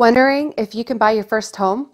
Wondering if you can buy your first home?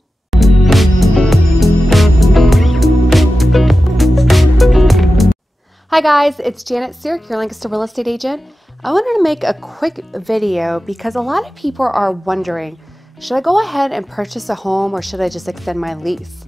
Hi guys, it's Janet Sierk, your Lancaster real estate agent. I wanted to make a quick video because a lot of people are wondering, should I go ahead and purchase a home or should I just extend my lease?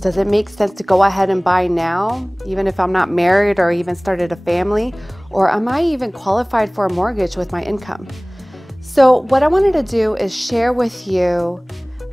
Does it make sense to go ahead and buy now, even if I'm not married or even started a family? Or am I even qualified for a mortgage with my income? So, what I wanted to do is share with you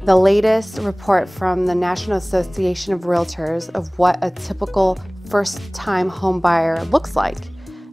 the latest report from the National Association of Realtors of what a typical first time home buyer looks like.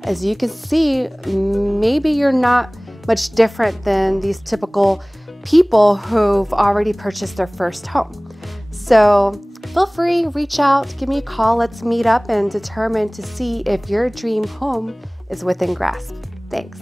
As you can see, maybe you're not much different than these typical people who've already purchased their first home. So feel free, reach out, give me a call, let's meet up and determine to see if your dream home is within grasp. Thanks.